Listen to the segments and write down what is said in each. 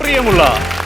പ്രിയമുള്ള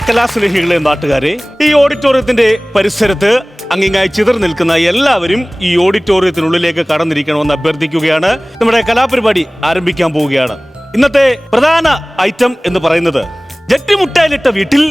കലാസ്നേഹികളെ നാട്ടുകാരെ ഈ ഓഡിറ്റോറിയത്തിന്റെ പരിസരത്ത് അങ്ങിങ്ങായി ചിതർ നിൽക്കുന്ന എല്ലാവരും ഈ ഓഡിറ്റോറിയത്തിനുള്ളിലേക്ക് കടന്നിരിക്കണമെന്ന് അഭ്യർത്ഥിക്കുകയാണ്. നമ്മുടെ കലാപരിപാടി ആരംഭിക്കാൻ പോവുകയാണ്. ഇന്നത്തെ പ്രധാന ഐറ്റം എന്ന് പറയുന്നത് ജെറ്റിമുട്ടായിലിട്ട വീട്ടിൽ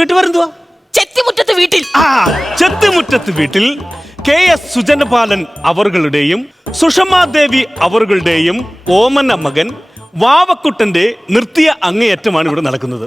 വീട്ടിൽ വീട്ടിൽ. ആ ചെത്തിമുറ്റത്ത് വീട്ടിൽ കെ എസ് സുജനപാലൻ അവരുടെയും സുഷമാ ദേവി ഓമന മകൻ വാവക്കുട്ടന്റെ നിർത്തിയ അങ്ങേയറ്റമാണ് ഇവിടെ നടക്കുന്നത്.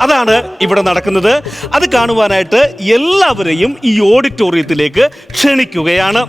അതാണ് ഇവിടെ നടക്കുന്നത്. അത് കാണുവാനായിട്ട് എല്ലാവരെയും ഈ ഓഡിറ്റോറിയത്തിലേക്ക് ക്ഷണിക്കുകയാണ്.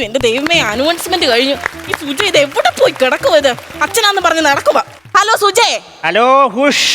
എന്റെ ദൈവമേ അനൗൺസ്മെന്റ് കഴിഞ്ഞു. ഈ സുജ ഇത് എവിടെ പോയി കിടക്കുവത് അച്ഛനാന്ന് പറഞ്ഞ് നടക്കുക ഹലോ സുജേ ഹലോ ഹുഷ്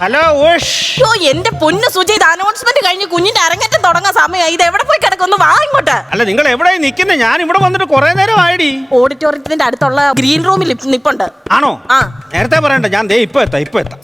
ഹലോ ഉഷ് ഓ എന്റെ പൊന്ന് സുജി ഇത് അനൗൺസ്മെന്റ് കഴിഞ്ഞ് കുഞ്ഞിന്റെ അരങ്ങേറ്റം തുടങ്ങാൻ സമയമായി. ഇത് എവിടെ പോയി കിടക്കുന്നു? വാ ഇങ്ങോട്ട്. അല്ല നിങ്ങൾ എവിടെ നിൽക്കുന്നത് ഞാൻ ഇവിടെ വന്നിട്ട് കുറെ നേരം ആയിടി ഓഡിറ്റോറിയത്തിന്റെ അടുത്തുള്ള ഗ്രീൻ റൂമിൽ നിപ്പുണ്ട്. ആണോ? ആ. നേരത്തെ പറയണ്ട ഞാൻ ദേ ഇപ്പൊ എത്താം ഇപ്പൊ എത്താം.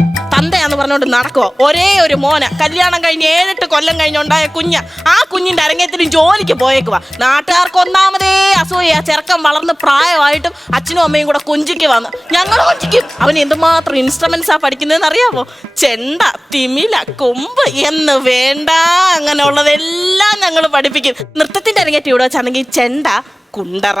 തന്തയാന്ന് പറഞ്ഞുകൊണ്ട് നടക്കുവോ. ഒരേ ഒരു മോന കല്യാണം കഴിഞ്ഞ് ഏഴെട്ട് കൊല്ലം കഴിഞ്ഞുണ്ടായ കുഞ്ഞ ആ കുഞ്ഞിന്റെ അരങ്ങേത്തിനും ജോലിക്ക് പോയേക്കുവാ. നാട്ടുകാർക്ക് ഒന്നാമതേ അസൂയ. ചെറുക്കം വളർന്ന് പ്രായമായിട്ടും അച്ഛനും അമ്മയും കൂടെ കുഞ്ചിക്ക് വന്നു ഞങ്ങൾ കുഞ്ചിക്കും. അവൻ എന്തുമാത്രം ഇൻസ്ട്രുമെന്റ്സ് പഠിക്കുന്നതെന്ന് അറിയാമോ ചെണ്ട തിമില കൊമ്പ് എന്ന് വേണ്ട. അങ്ങനെയുള്ളതെല്ലാം ഞങ്ങൾ പഠിപ്പിക്കും. നൃത്തത്തിന്റെ അരങ്ങേറ്റം ഇവിടെ വെച്ചാണെങ്കിൽ ചെണ്ട കുണ്ടറ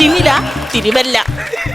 തിമില തിരുവല്ല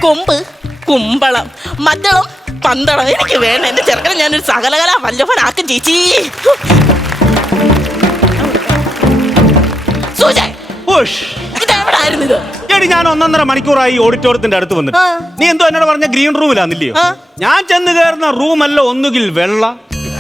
കൊമ്പ് കുമ്പളം. മദ്ദളം പന്തളം എനിക്ക് വേണ്ട എന്റെ ചെറുക്കനെ ഞാനൊരു സകലകല വല്ലഭനാക്കും ചേച്ചി ഉഷ്. ഇതെവിടായിരുന്നു ഇത് എടി ഞാൻ ഒന്നൊന്നര മണിക്കൂറായി ഈ ഓഡിറ്റോറിയത്തിന്റെ അടുത്ത് വന്നിട്ട് ആ. നീ എന്തോ എന്നോട് പറഞ്ഞ ഗ്രീൻ റൂമിലാന്നില്ലയോ ആ. ഞാൻ ചെന്ന് കയറുന്ന റൂമല്ല ഒന്നുകിൽ വെള്ള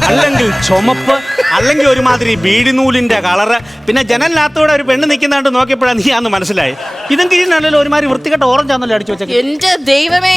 അല്ലെങ്കിൽ ചുമപ്പ് അല്ലെങ്കിൽ ഒരുമാതിരി ബീഡിനൂലിന്റെ കളറ്. പിന്നെ ജനലിനകത്തൂടെ ഒരു പെണ്ണ് നിൽക്കുന്നതാണ്ട് നോക്കിയപ്പോഴാണ് നീ അന്ന് മനസ്സിലായി. ഇതും കീഴിലാണല്ലോ ഒരുമാതിരി വൃത്തികെട്ട ഓറഞ്ച് ആണല്ലോ അടിച്ചു വെച്ചത് എന്റെ ദൈവമേ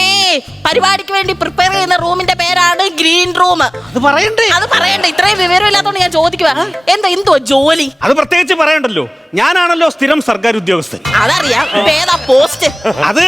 പരിപാടിക്ക് വേണ്ടി പ്രിപ്പയർ ചെയ്യുന്ന റൂമിന്റെ പേരാണ് ഗ്രീൻ റൂം അത് പറയണ്ടേ? അത് പറയണ്ട ഇത്രയും വിവരമില്ലാത്തോണ്ട് ഞാൻ ചോദിക്കുക എന്താ എന്തോ ജോലി? അത് പ്രത്യേകിച്ച് പറയണ്ടല്ലോ. ഞാനാണല്ലോ സ്ഥിരം സർക്കാർ ഉദ്യോഗസ്ഥൻ അതറിയാം ഇപ്പൊ ഏതാ പോസ്റ്റ് അത്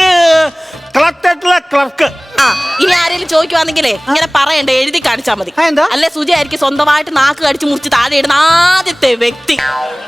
കളക്ടറേറ്റിലെ ക്ലർക്ക് ആ ഇനി ആരെങ്കിലും ചോദിക്കുവാണെങ്കിലേ ഇങ്ങനെ പറയണ്ട എഴുതി കാണിച്ചാ മതി. അതെന്താ? അല്ലെ സുജി ആയിരിക്കും സ്വന്തമായിട്ട് നാക്ക് കടിച്ച് മുറിച്ച് താഴെ ഇടുന്ന ആദ്യത്തെ വ്യക്തി.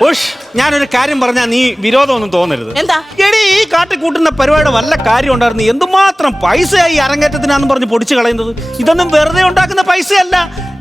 ഉഷ് ഞാനൊരു കാര്യം പറഞ്ഞാൽ നീ വിരോധമൊന്നും തോന്നരുത്. എന്താ? എടി ഈ കാട്ടിക്കൂട്ടുന്ന പരിപാടി വല്ല കാര്യം ഉണ്ടായിരുന്നു? എന്തുമാത്രം പൈസയായി അരങ്ങേറ്റത്തിനാന്ന് പറഞ്ഞ് പൊടിച്ചു കളയുന്നത്? ഇതൊന്നും വെറുതെ ഉണ്ടാക്കുന്ന പൈസയല്ല.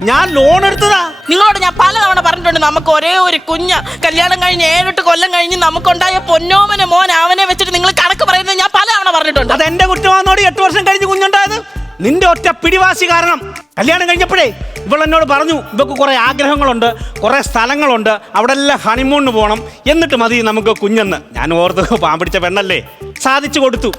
ഞാൻ ലോൺ എടുത്തതാ. നിങ്ങളോട് ഞാൻ പലതവണ പറഞ്ഞിട്ടുണ്ട് നമുക്ക് ഒരേ ഒരു കുഞ്ഞ് കല്യാണം കഴിഞ്ഞ് ഏഴെട്ട് കൊല്ലം കഴിഞ്ഞ് നമുക്കുണ്ടായ പൊന്നോമന മോൻ അവനെ വെച്ചിട്ട് നിങ്ങൾ കണക്ക് പറയുന്നത് ഞാൻ പലതവണ പറഞ്ഞിട്ടുണ്ട്. അത് എന്റെ കുറ്റമാണോടി എട്ട് വർഷം കഴിഞ്ഞ് കുഞ്ഞുണ്ടായത്? നിന്റെ ഒറ്റ പിടിവാശി കാരണം. കല്യാണം കഴിഞ്ഞപ്പോഴേ ഇവൾ എന്നോട് പറഞ്ഞു ഇവക്ക് കുറെ ആഗ്രഹങ്ങളുണ്ട് കുറെ സ്ഥലങ്ങളുണ്ട് അവിടെ എല്ലാം ഹണിമൂണിന് പോകണം എന്നിട്ട് മതി നമുക്ക് കുഞ്ഞെന്ന്. ഞാൻ ഓർത്ത് പാമ്പിടിച്ച പെണ്ണല്ലേ? സാധിച്ചു കൊടുത്തു.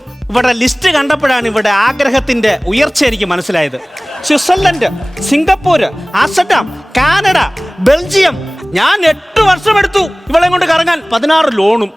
ഇവിടെ ലിസ്റ്റ് കണ്ടപ്പോഴാണ് ഇവിടെ ആഗ്രഹത്തിന്റെ ഉയർച്ച എനിക്ക് മനസ്സിലായത്. Switzerland Singapore Amsterdam Canada Belgium. ഞാൻ എട്ട് വർഷം എടുത്തു ഇവളെ കൊണ്ട് കറങ്ങാൻ. പതിനാറ് ലോണും.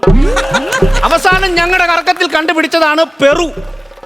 അവസാനം ഞങ്ങളുടെ കറക്കത്തിൽ കണ്ടുപിടിച്ചതാണ് പെറു.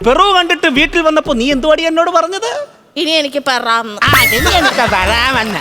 പെറു കണ്ടിട്ട് വീട്ടിൽ വന്നപ്പോൾ നീ എന്തുവാടി എന്നോട് പറഞ്ഞത്? ഇനി എനിക്ക് പറയാമെന്ന് ആ, ഇനി എനിക്ക് പറയാമെന്ന്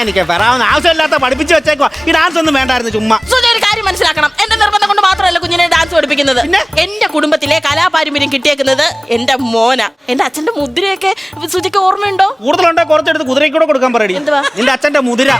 എനിക്ക് പറയാമെന്ന് ആവശ്യമില്ലാത്ത പഠിപ്പിച്ചു വെച്ചേക്കോ ഈ ഡാൻസ് ഒന്നും വേണ്ടായിരുന്നു ചുമ്മാ. സുജ ഒരു കാര്യം മനസ്സിലാക്കണം. എന്റെ നിർബന്ധം കൊണ്ട് മാത്രമല്ല കുഞ്ഞിനെ ഡാൻസ് പഠിപ്പിക്കുന്നത്? എന്റെ കുടുംബത്തിലെ കലാപാരമ്പര്യം കിട്ടിയേക്കുന്നത് എന്റെ മോന. എന്റെ അച്ഛന്റെ മുദ്രയൊക്കെ സുജിക്ക് ഓർമ്മയുണ്ടോ? കൂടുതലുണ്ടോ? കുറച്ചെടുത്ത് കുതിരയ്ക്ക് കൂടെ കൊടുക്കാൻ പറയടി. എന്തുവാ? നിന്റെ അച്ഛന്റെ മുതിര.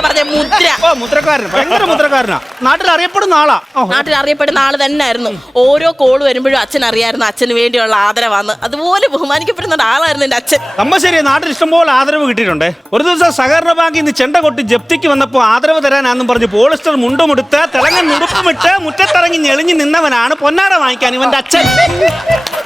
പറഞ്ഞ മുദ്ര ഓ മുദ്രക്കാരൻ ഭയങ്കര മുദ്രക്കാരനാ നാട്ടിൽ അറിയപ്പെടുന്ന ആളാ. നാട്ടിൽ അറിയപ്പെടുന്ന ആൾ തന്നെ ആയിരുന്നു ഓരോ കോൾ വരുമ്പോഴും അച്ഛൻ അറിയായിരുന്നു അച്ഛന് വേണ്ടിയുള്ള ആദരവാന്ന്. അതുപോലെ ബഹുമാനിക്കപ്പെടുന്ന ഒരാളായിരുന്നു എന്റെ അച്ഛൻ നമ്മ ശരി നാട്ടിൽ ഇഷ്ടംപോലെ ആദരവ് കിട്ടിയിട്ടുണ്ട്. ഒരു ദിവസം സഹകരണ ബാങ്കിൽ നിന്ന് ചെണ്ട കൊട്ടി ജപ്തിക്ക് വന്നപ്പോൾ ആദരവ് തരാനാന്നും പറഞ്ഞ് പോളിസ്റ്റർ മുണ്ടുമെടുത്ത് തിളങ്ങൻ ഉടുപ്പുമിട്ട് മുറ്റത്തിറങ്ങി ഞെളിഞ്ഞു നിന്നവനാണ് പൊന്നാട വാങ്ങിക്കാൻ ഇവന്റെ അച്ഛൻ.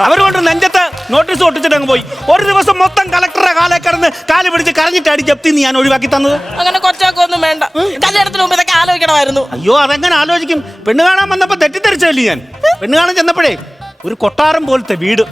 അവരുകൊണ്ട് നെഞ്ചത്ത് നോട്ടീസ് ഒട്ടിച്ചിട്ട് അങ്ങ് പോയി. ഒരു ദിവസം മൊത്തം കളക്ടറെ കാലെ കിടന്ന് കാൽ പിടിച്ച് കരഞ്ഞിട്ടാടി ജപ്തി നീ ഞാൻ ഒഴിവാക്കി തന്നത്. അങ്ങനെ കൊച്ചാക്കൊന്നും വേണ്ട. കല്യാണത്തിന് മുമ്പ് ഇതൊക്കെ ആലോചിക്കണമായിരുന്നു. അയ്യോ അതെങ്ങനെ ആലോചിക്കും? പെണ്ണ് കാണാൻ വന്നപ്പോ തെറ്റിദ്ധരിച്ചല്ലേ ഞാൻ? പെണ്ണ് കാണാൻ ചെന്നപ്പോഴേ ഒരു കൊട്ടാരം പോലത്തെ വീട്.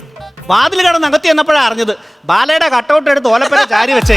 വാതിൽ കടന്ന് അകത്തി ചെന്നപ്പോഴാണ് അറിഞ്ഞത് ബാലയുടെ കട്ടൗട്ട് എടുത്ത് ഓലപ്പര ചാരി വെച്ചേ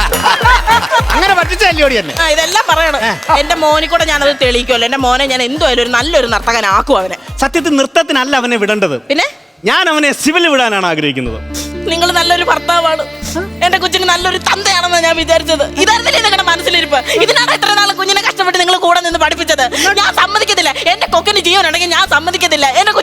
അങ്ങനെ പറ്റിച്ചല്ലോടി തന്നെ? ആ ഇതെല്ലാം പറയണം. എന്റെ മോനെ കൂടെ ഞാനത് തെളിയിക്കുമല്ലോ എന്റെ മോനെ ഞാൻ എന്തായാലും ഒരു നല്ലൊരു നർത്തകനാക്കും അവനെ. സത്യത്തിൽ നൃത്തത്തിനല്ല അവനെ വിടേണ്ടത്. പിന്നെ? ഞാൻ അവനെ സിവിൽ വിടാനാണ് ആഗ്രഹിക്കുന്നത്. നിങ്ങൾ നല്ലൊരു ഭർത്താവാണ്. എന്റെ കൊച്ചിന് നല്ലൊരു തന്തയാണെന്ന് ഞാൻ വിചാരിച്ചത്. ഇതായിരുന്നില്ല നിങ്ങളുടെ മനസ്സിലിരിപ്പ്? ഇതിനാണ് എത്ര നാൾ കുഞ്ഞിനെ കഷ്ടപ്പെട്ട് നിങ്ങൾ കൂടെ നിന്ന് പഠിപ്പിച്ചത്? ഞാൻ സമ്മതിക്കത്തില്ല. എന്റെ കൊക്കിന് ജീവനുണ്ടെങ്കിൽ ഞാൻ സമ്മതിക്കത്തില്ല. എന്റെ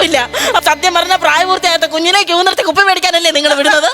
വിടത്തുമില്ല സത്യം പറഞ്ഞ പ്രായപൂർത്തിയായ കുഞ്ഞിനെ ക്യൂ നിർത്തി കുപ്പി മേടിക്കാനല്ലേ നിങ്ങൾ വിടുന്നത്?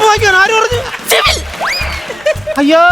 വാങ്ങിക്കാൻ ആര് പറഞ്ഞു? സിവിൽ. അയ്യോ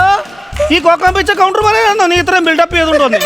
ഈ കോക്കാമ്പിച്ച കൗണ്ടർ പറയാനോ നീ ഇത്രയും ബിൽഡപ്പ് ചെയ്തുകൊണ്ട് വന്നേ.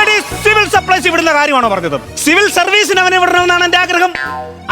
എടീ, സിവിൽ സപ്ലൈസ് ഇവിടുന്ന കാര്യമാണോ പറഞ്ഞത്? സിവിൽ സർവീസിന് അവനെ വിടണമെന്നാണ് എന്റെ ആഗ്രഹം.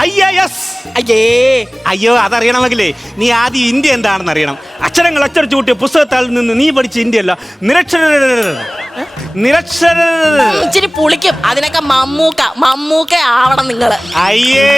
ഐ എസ് അയ്യേ. അയ്യോ അതറിയണമെങ്കിലേ നീ ആദ്യം ഇന്ത്യ എന്താണെന്ന് അറിയണം. അക്ഷരങ്ങൾ അച്ചടിച്ചു കൂട്ടിയ പുസ്തകത്താൽ നിന്ന് നീ പഠിച്ച ഇന്ത്യ അല്ല നിരക്ഷര നിരക്ഷര ഇച്ചിരി പുളിക്കും. അതിനൊക്കെ മമ്മൂക്ക മമ്മൂക്ക ആവണം നിങ്ങൾ. അയ്യേ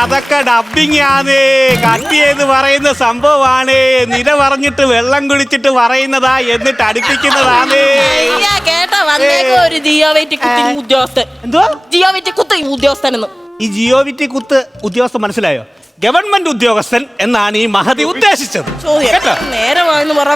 അതൊക്കെ ഡബിങ് ആണ് കട്ട് ചെയ്ത് പറയുന്ന സംഭവമാണ്. നില പറഞ്ഞിട്ട് വെള്ളം കുടിച്ചിട്ട് പറയുന്നതാ എന്നിട്ട് അടുപ്പിക്കുന്നതാണ് അയ്യാ കേട്ടോ വന്നേക്കോ ഒരു ജിയോ വെയിറ്റ് കുത്തി ഉദ്യോഗസ്ഥൻ. എന്തോ ജിയോവിറ്റി കുത്തി ഉദ്യോഗസ്ഥനെന്ന്. ഈ ജിയോവിറ്റി കുത്ത് ഉദ്യോഗസ്ഥൻ മനസ്സിലായോ? ഗവൺമെന്റ് ഉദ്യോഗസ്ഥൻ എന്നാണ് ഈ മഹതി ഉദ്ദേശിച്ചത്.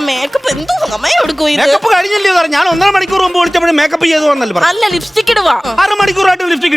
മേക്കപ്പ് എന്തോ സമയം എടുക്കും ഇത്. മേക്കപ്പ് സാർ ഞാൻ ഒന്നര മണിക്കൂർ മുമ്പ് വിളിച്ചപ്പോഴും മേക്കപ്പ് ചെയ്തു വന്നല്ലോ പറഞ്ഞു അല്ല ലിപ്സ്റ്റിക് ഇടുവാ. അര മണിക്കൂറായിട്ട് ലിപ്സ്റ്റിക്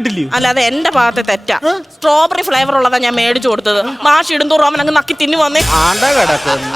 എന്റെ ഭാഗത്തെ തെറ്റാ. സ്ട്രോബെറി ഫ്ലേവർ ഉള്ളതാ ഞാൻ മേടിച്ചു കൊടുത്തത്. മാഷ് ഇടുന്തോറും അവൻ അങ്ങ് നക്കി തിന്നു വന്നേ ആണ്ട കിടക്കുന്നു.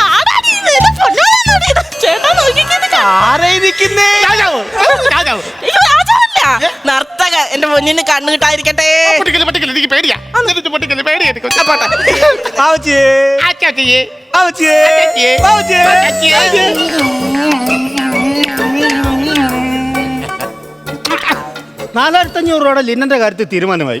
നാലായിരത്തി അഞ്ഞൂറ് രൂപയുടെ ലിന്നന്റെ കാര്യത്തിൽ തീരുമാനമായി.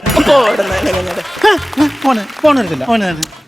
ഫോൺ ഫോൺ എടുത്തില്ല.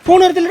ഫോൺ എടുത്തില്ല.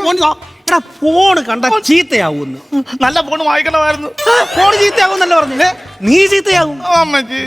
എടാ ഫോൺ കണ്ട ചീത്തയാവുന്നു. നല്ല ഫോൺ വാങ്ങിക്കണമായിരുന്നു. ഫോൺ ചീത്തയാവുന്നല്ല പറഞ്ഞേ? നീ ചീത്തയാവും. അമ്മച്ചി.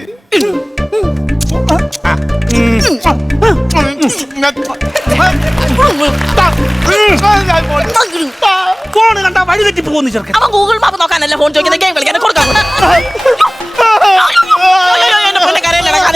ഫോൺ കണ്ട വഴി തെറ്റി പോകുന്നു ചെറുക്കൻ. അവൻ ഗൂഗിൾ മാപ്പ് നോക്കാനല്ല ഫോൺ ചോദിക്കുന്നത് ഗെയിം കളിക്കാൻ കൊടുക്കാം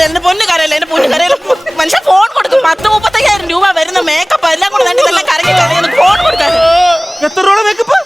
എന്റെ പൊന്ന് കരയില്ല? എന്റെ പൊന്ന് കരയില്ല? മനുഷ്യൻ ഫോൺ കൊടുക്കും പത്ത് മുപ്പത്തയ്യായിരം രൂപ വരുന്ന മേക്കപ്പ് എല്ലാം കൂടെ തന്നെ ഇതെല്ലാം കറങ്ങി കളയുന്നു ഫോൺ കൊടുക്കാൻ എത്ര രൂപ മേക്കപ്പ്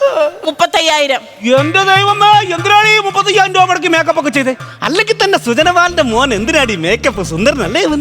മുപ്പത്തയ്യായിരം എന്റെ ദൈവമേ എന്തിനാണ് ഈ മുപ്പത്തയ്യായിരം രൂപ മുടക്കി മേക്കപ്പ് ഒക്കെ ചെയ്തേ? അല്ലെങ്കിൽ തന്നെ സുജനവാലിന്റെ മോൻ എന്തിനാണ് ഈ മേക്കപ്പ് സുന്ദരനല്ലേ ഇവൻ?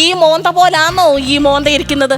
ഈ മോന്ത പോലാന്നോ ഈ മോന്ത ഇരിക്കുന്നത്?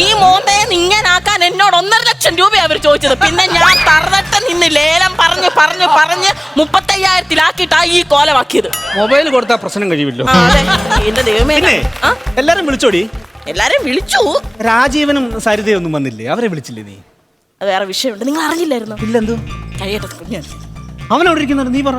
ഈ മോന്തയെ നിങ്ങനാക്കാൻ എന്നോട് ഒന്നര ലക്ഷം രൂപ അവർ ചോദിച്ചത്. പിന്നെ ഞാൻ തറന്നിട്ട് നിന്ന് ലേലം പറഞ്ഞ് പറഞ്ഞ് പറഞ്ഞ് മുപ്പത്തയ്യായിരത്തിലാക്കിയിട്ടാ ഈ കോലമാക്കിയത്. മൊബൈൽ കൊടുത്താൽ പ്രശ്നം കഴിയുമല്ലോ. എന്റെ ദൈവമേ പിന്നെ ആ, എല്ലാരും വിളിച്ചോടി? എല്ലാരും വിളിച്ചു. രാജീവനും സരിതയൊന്നും വന്നില്ലേ? അവരെ വിളിച്ചില്ലേ നീ? അത് വേറെ വിഷയമുണ്ട്. നിങ്ങൾ അറിഞ്ഞില്ലായിരുന്നു ഇല്ലെന്തോ കഴിയട്ടെ കുഞ്ഞാണ് അവൻ അവിടെ ഇരിക്കുന്നുണ്ട്? നീ പറ.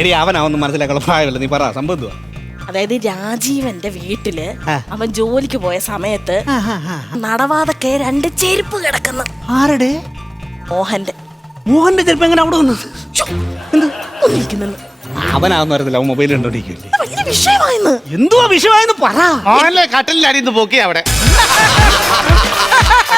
എടി അവനാവൊന്നും മനസ്സിലാക്കാനുള്ള പ്രായമല്ല? നീ പറ സംഭവം എന്തുവാ? അതായത് രാജീവന്റെ വീട്ടിൽ അവൻ ജോലിക്ക് പോയ സമയത്ത് നടവാതൊക്കെ രണ്ട് ചെരുപ്പ് കിടക്കുന്നു. ആരുടെ? മോഹന്റെ. മോഹന്റെ ചെരുപ്പ് എങ്ങനെ അവിടെ വന്നത്? അറിയത്തില്ല അവൻ മൊബൈൽ എന്തുവാ വിഷയമായെന്ന് പറ. മോഹൻലെ പോക്കി അവിടെ.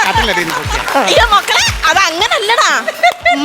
കട്ടിലടിന്ന് പൊക്കി അയ്യോ മക്കളെ അത് അങ്ങനല്ലടാ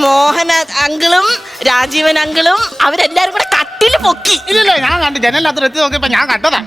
മോഹൻ അങ്കിളും രാജീവൻ അങ്കിളും അവരെല്ലാരും കൂടെ കട്ടിൽ പൊക്കി. ഇല്ലല്ലോ ഞാൻ കണ്ടു. ജനലത്ര എത്തി നോക്കിയപ്പോ ഞാൻ കണ്ടതാ.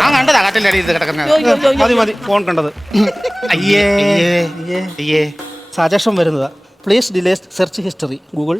ഞാൻ കണ്ടതാ കിടക്കുന്നത്. യ്യോ, യ്യോ, യ്യോ. മതി മതി. ഫോൺ കണ്ടത്. അയ്യേ അയ്യേ സജഷൻ വരുന്നതാ. Please delete search history Google.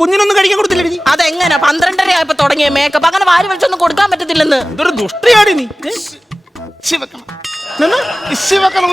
കുഞ്ഞിനൊന്നും കഴിക്കാൻ കൊടുത്തില്ല നീ അതെങ്ങനെ പന്ത്രണ്ടര ആയപ്പോ തുടങ്ങിയ മേക്കപ്പ് അങ്ങനെ വാരി വലിച്ചൊന്നും കൊടുക്കാൻ പറ്റത്തില്ലെന്ന്. ഇതൊരു ദുഷ്ടയാടി നീ?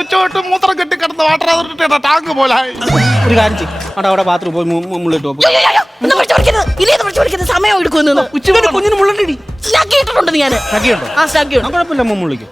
ഉച്ചോട്ട് മൂത്രം കെട്ടി കിടന്ന് വാട്ടർ ടാങ്ക് പോലായി ഒരു കാര്യം ചെയ്യും. അവിടെ അവിടെ ബാത്റൂം പോയി മുള്ളിട്ട്. സമയം ഉച്ചവരെ കുഞ്ഞിന് ഞാൻ ആ കുഴപ്പമില്ല മുള്ളിക്കും.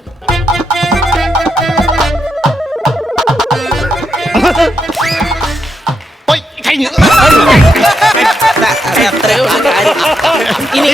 അത്രേ ഉള്ളൂ കാര്യം. ഇനി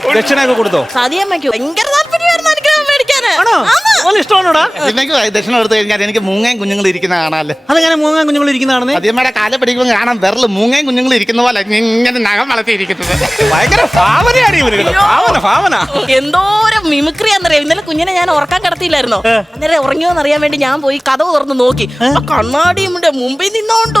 ദക്ഷിണയൊക്കെ കൊടുത്തോ? സതിയമ്മയ്ക്ക് ഭയങ്കര താല്പര്യമായിരുന്നു അനുഗ്രഹം മേടിക്കാന്. ആണോ? ആന്ന്. നല്ല ഇഷ്ടമാണോടാ? എനിക്ക് ദക്ഷിണ എടുത്തു കഴിഞ്ഞാൽ എനിക്ക് മൂങ്ങയും കുഞ്ഞുങ്ങൾ ഇരിക്കുന്ന കാണാല്ലേ? അതെങ്ങനെ മൂങ്ങാൻ കുഞ്ഞുങ്ങൾ ഇരിക്കുന്നതാണെന്ന്? അതിയമ്മയുടെ കാല പിടിക്കുമ്പോൾ കാണാൻ വിരൽ മൂങ്ങയും കുഞ്ഞുങ്ങൾ ഇരിക്കുന്ന പോലെ ഇങ്ങനെ നഖം വളർത്തിയിരിക്കുന്നത്. ഭയങ്കര ഭാവനയാണ് ഇവർ കേട്ടോ. ഭാവന ഭാവന. എന്തോരം മിമിക്രി എന്നറിയാം ഇന്നലെ കുഞ്ഞിനെ ഞാൻ ഉറക്കാൻ കിടത്തിയില്ലായിരുന്നോ? അന്നേരം ഉറങ്ങിയോന്ന് അറിയാൻ വേണ്ടി ഞാൻ പോയി കഥ തുറന്ന് നോക്കി. കണ്ണാടിയുടെ മുമ്പിൽ നിന്നോണ്ട്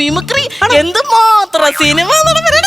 മിമിക്രി. എന്തുമാത്രം സിനിമ കിടക്കണ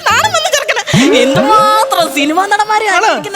എന്തുമാത്രം സിനിമ നടന്മാരെ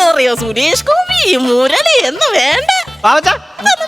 അറിയോ സുരേഷ് ഗോപി മുരളി എന്ന് വേണ്ട. പാവച്ച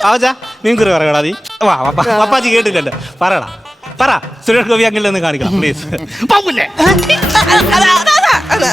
പാവച്ച നിങ്ങൾക്ക് പറയടാ നീ. വാ പപ്പ- പപ്പാജി കേട്ടില്ലല്ലോ പറയടാ പറ സുരേഷ് ഗോപി അങ്ങനെ ഒന്ന് കാണിക്കണം പ്ലീസ് അതാ.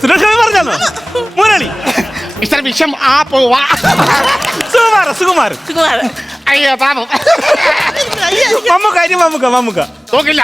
സുരേഷ് ഗോപി പറഞ്ഞല്ലോ? മുരളി. മിസ്റ്റർ വിഷം ആ പോവാ സുകുമാരൻ സുകുമാരൻ സുകുമാരൻ അയ്യോ പാപം മമ്മൂക്ക അരി മമ്മൂക്ക മമ്മൂക്ക. നോക്കില്ല.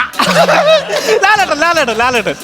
ലാലേട്ടൻ ലാലേട്ടൻ ലാലേട്ടൻ.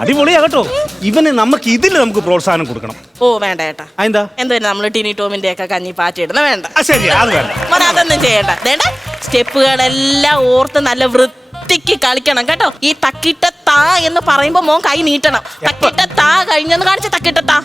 അടിപൊളിയാ കേട്ടോ ഇവന് നമുക്ക് ഇതിൽ നമുക്ക് പ്രോത്സാഹനം കൊടുക്കണം. ഓ വേണ്ട ഏട്ടാ. അതെന്താ? എന്തായാലും നമ്മൾ ടിനി ടോമിന്റെ ഒക്കെ കഞ്ഞി പാറ്റിയിടുന്ന വേണ്ട. ശരി അത് വേണ്ട. മോനെ അതൊന്നും ചെയ്യണ്ട. വേണ്ട സ്റ്റെപ്പുകളെല്ലാം ഓർത്ത് നല്ല വൃത്തിക്ക് കളിക്കണം കേട്ടോ. ഈ തക്കിട്ട താ എന്ന് പറയുമ്പോ മോൻ കൈ നീട്ടണം. തക്കിട്ട താ കഴിഞ്ഞെന്ന് കാണിച്ച തക്കിട്ട താ.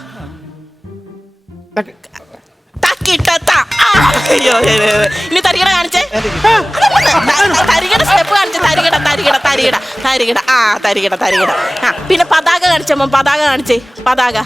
ഇനി തരികട കാണിച്ചേ. തരികട സ്റ്റെപ്പ് കാണിച്ചേ. തരികട തരികട തരികട തരികട. ആ തരികട തരികട. ആ പിന്നെ പതാക കാണിച്ചമ്മ പതാക കാണിച്ചേ. പതാക.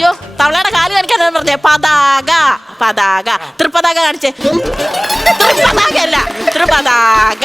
യോ തവളയുടെ കാൽ കാണിക്കാൻ പറഞ്ഞേ. പതാക പതാക. തൃപ്പതാക കാണിച്ചേ. തൃപ്പതാക. അല്ല തൃപതാക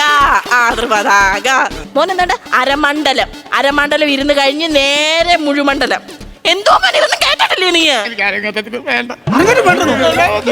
ആ തൃപതാക മോൻ എന്താണ്ട് അരമണ്ഡലം. അരമണ്ഡലം ഇരുന്ന് കഴിഞ്ഞ് നേരെ മുഴുമണ്ഡലം. എന്തോ മോനെ ഇതൊന്നും കേട്ടിട്ടില്ലേ നീ?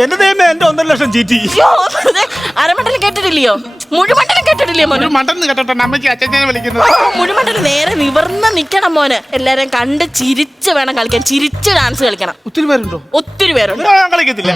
എന്റെ ദൈവമേ എന്റെ ഒന്നര ലക്ഷം ചീറ്റി. അയ്യോ ഇത് അരമണ്ഡലം കേട്ടിട്ടില്ലയോ? മുഴുമണ്ഡലം കേട്ടിട്ടില്ലേ മോനെ? ഒരു മണ്ടെന്ന് കേട്ടോണ്ട് അമ്മയ്ക്ക് അച്ഛനെ വിളിക്കുന്നത്. ഓ, മുഴുമണ്ഡലം നേരെ നിവർന്ന് നിക്കണം മോനെ. എല്ലാരും കണ്ട് ചിരിച്ച് വേണം കളിക്കാൻ. ചിരിച്ച് ഡാൻസ് കളിക്കണം. ഒത്തിരി പേരുണ്ടോ? ഒത്തിരി പേരുണ്ട്. ഞാൻ കളിക്കത്തില്ല?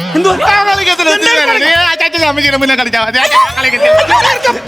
ഞാൻ കളിക്കത്തില്ല. ഒത്തിരി പേരുണ്ട്. നീ അച്ഛന്റെ അമ്മയ്ക്ക് മുന്നേ കളിച്ചാ മതി. ഞാൻ കളിക്കത്തില്ല.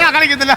ഞാൻ കളിക്കത്തില്ല.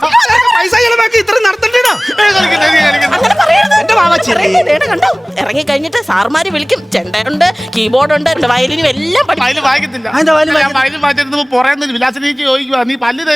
പൈസ ചെലവാക്കി ഇത്ര നടത്തണ്ടേടാ? ഞാൻ കളിക്കത്തില്ല നീ കളിക്കത്തില്ല. അങ്ങനെ പറയരുത്. എന്റെ വാവാച്ചി. പറയരുത്. ദേടാ കണ്ടോ? ഇറങ്ങി കഴിഞ്ഞിട്ട് സാറുമാര് വിളിക്കും. ചെണ്ടയുണ്ട് കീബോർഡ് ഉണ്ട് വയലിനും എല്ലാം വായിക്കത്തില്ല. അതെന്താ ഞാൻ വയൽ വായിച്ചിരുന്നപ്പോ പുറയുന്ന വിലാസിനേക്ക് ചോദിക്കുവാ നീ പല്ല്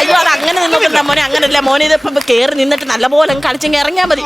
അയ്യോ അത് അങ്ങനെ നിന്നോട്ടില്ല മോനെ അങ്ങനല്ല. മോനെ ഇത് ഇപ്പൊ കേറി നിന്നിട്ട് നല്ലപോലെ അങ്ങ് കളിച്ചെങ്കിൽ ഇറങ്ങിയാ മതി.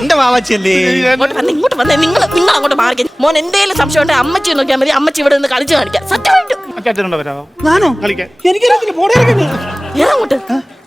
എന്റെ വാവാച്ചിയല്ലേ ഇങ്ങോട്ട് വന്ന് ഇങ്ങോട്ട് വന്നേ. നിങ്ങൾ നിങ്ങൾ അങ്ങോട്ട് മാറി മോൻ എന്തെങ്കിലും സംശയം ഉണ്ടെങ്കിൽ അമ്മച്ചി നോക്കിയാൽ മതി. അമ്മച്ചി ഇവിടെ നിന്ന് കളിച്ചു കാണിക്കാം. സത്യമായിട്ടും അച്ഛനുണ്ടോ വരാമോ ഞാനോ? കളിക്കാൻ. എനിക്കറിയത്തില്ല പോടേ ഞാൻ അങ്ങോട്ട്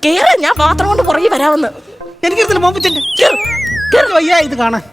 കേറ് ഞാൻ പാത്രം കൊണ്ട് പുറകെ വരാമെന്ന്. എനിക്കറിയത്തില്ല മോപ്പിച്ചന്റെ കേറ്, കേറ്. വയ്യ ഇത് കാണാൻ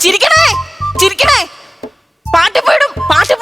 ചിരിക്കണേ ചിരിക്കണേ പാട്ട് പോയിടും പാട്ട്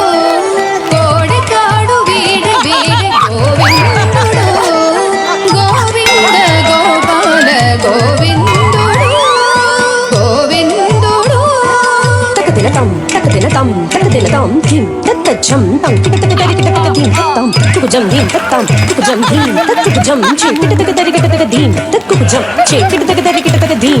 జం దీం తక్కాం తుకు జం దీం తక్కుకు జం చేకిట తగ దరిగట తగ దీం తక్కుకు జం చేకిట తగ దరిగిట తగ దీం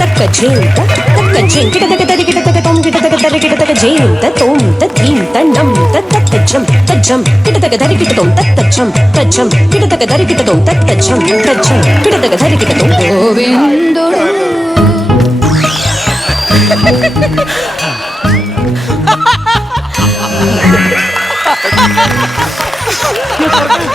తక్క జేం తక్క జేం కిట తగ దరిగిట తగ తొం కిట తగ దరిగిట తగ జేం త తోం త దీం త నం త తక్క జం త జం కిట తగ దరిగిట తొం తక్క జం త జం కిట తగ దరిగిట తొం తక్క జం త జం కిట తగ దరిగిట తొం గోవిందుడు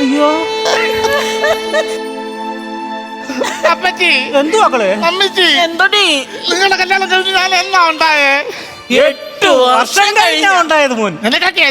അയ്യോ. അപ്പച്ചി. എന്തു മക്കളെ? അമ്മച്ചി. എന്തോടി? നിങ്ങളുടെ കല്യാണം കഴിഞ്ഞ് ഞാൻ എന്നാ ഉണ്ടായേ? എട്ട് വർഷം കഴിഞ്ഞാ ഉണ്ടായത് മോൻ. നിനക്കൊക്കെ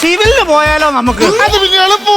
സിവിലിന് പോയാലോ നമുക്ക്? അത് പിന്നെ എളുപ്പം